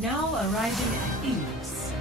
Now arriving at Eos.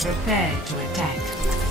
Prepare to attack.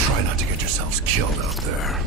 Try not to get yourselves killed out there.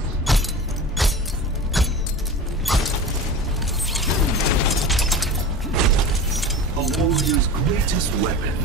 A warrior's greatest weapon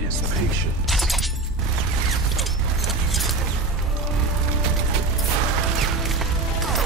is patience.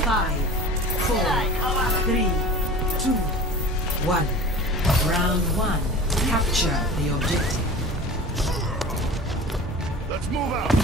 Five, four, three, two, one. Round one. Capture the objective. Let's move out!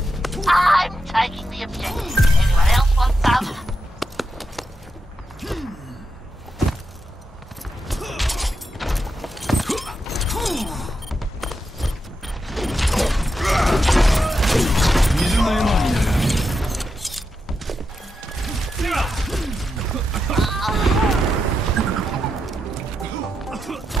撤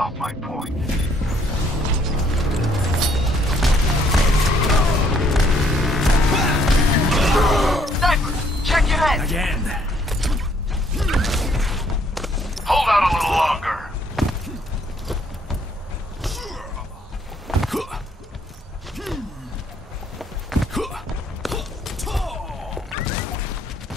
off my point.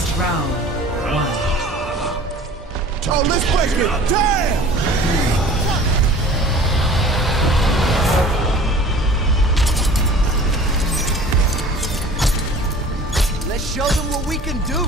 First round. One. Oh, let's break it. Damn! Let's show them what we can do.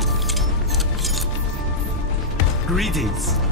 Greetings.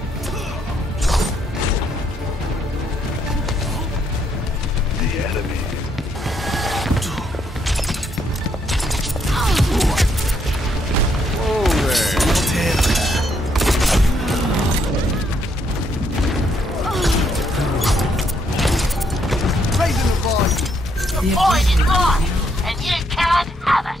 The point is mine, and you can't have it.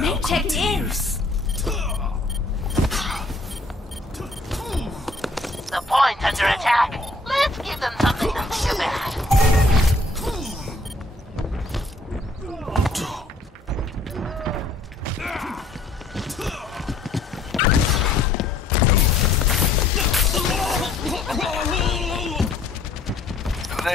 Make continues. The point's under attack. Let's give them something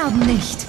sterben nicht.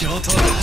Shut.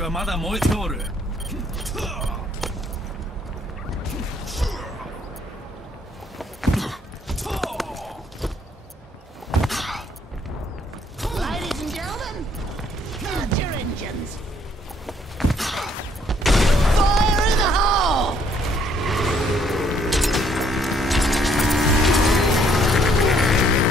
はまだ燃えておる。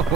The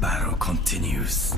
battle continues.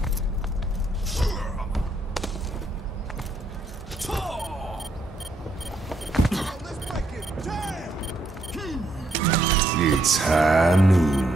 It's high noon.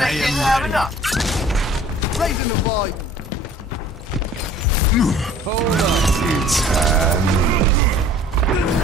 I didn't have enough. Raising the volume. Hmm. Hold up. It's uh, high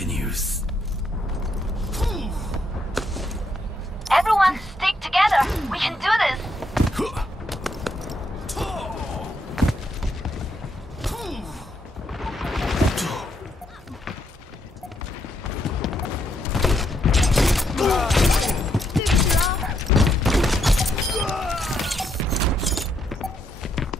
continues.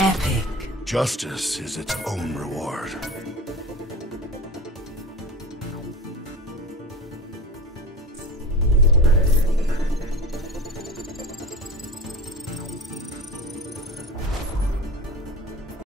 Epic. Justice is its own reward.